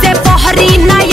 से बहरी नया